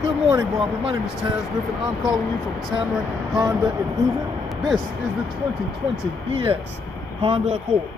Good morning, Barbara. My name is Taz Griffin. I'm calling you from Tameron Honda in Hoover. This is the 2020 EX Honda Accord.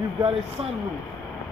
You've got a sunroof,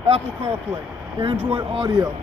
Apple CarPlay, Android Auto,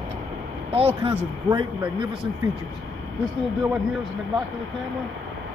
all kinds of great, magnificent features. This little deal right here is a binocular camera.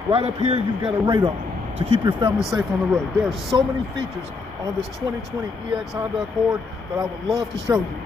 Right up here, you've got a radar to keep your family safe on the road. There are so many features on this 2020 EX Honda Accord that I would love to show you.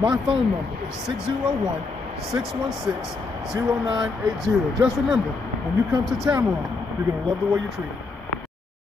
My phone number is 601 616 0980. Just remember, when you come to Tameron, you're going to love the way you're treated.